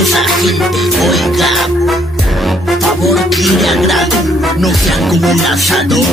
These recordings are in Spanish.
Esa gente, oiga, favor y agrado, no sean como un asadón,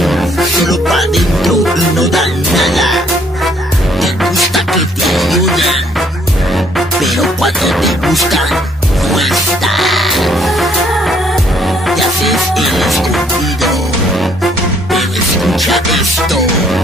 escucha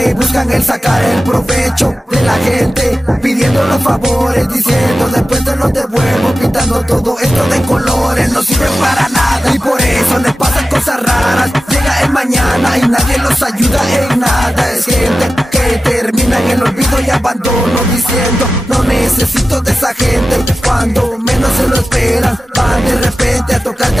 buscan el sacar el provecho de la gente, pidiendo los favores, diciendo después te los devuelvo, pintando todo esto de colores, no sirve para nada y por eso les pasan cosas raras. Llega el mañana y nadie los ayuda en nada. Es gente que termina en el olvido y abandono, diciendo no necesito de esa gente. Cuando menos se lo esperan, van de repente a tocarte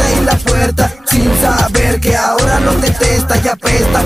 ahí la puerta sin saber que ahora los detesta y apesta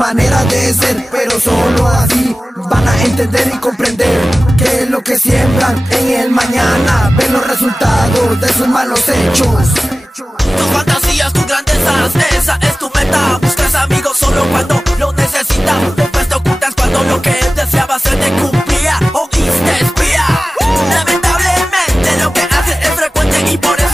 manera de ser, pero solo así van a entender y comprender que lo que siembran en el mañana, ven los resultados de sus malos hechos.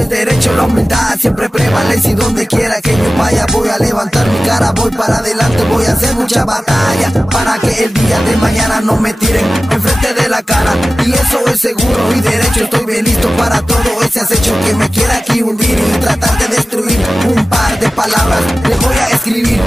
Es derecho, la humildad siempre prevalece y donde quiera que yo vaya voy a levantar mi cara, voy para adelante, voy a hacer mucha batalla para que el día de mañana no me tiren enfrente de la cara. Y eso es seguro y derecho, estoy bien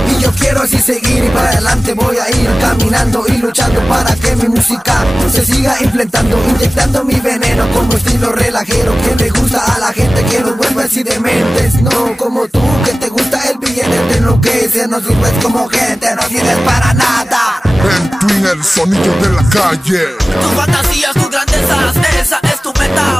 y yo quiero así seguir y para adelante voy a ir caminando y luchando para que mi música se siga implementando, inyectando mi veneno como estilo relajero que le gusta a la gente que nos vuelve así dementes. No como tú que te gusta el billete, te enloquece, no sirves como gente, no sirves para nada. En Twin el sonido de la calle. Tus fantasías, tus grandezas, esa es tu meta.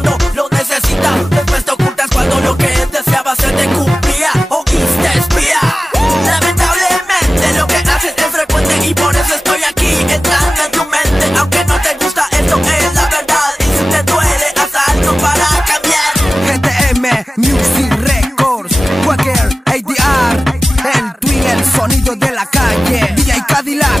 Cadillac.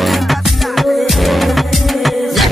La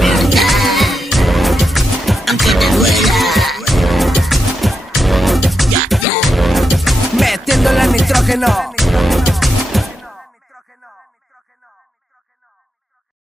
aunque te duela. Ya, ya. metiéndole nitrógeno.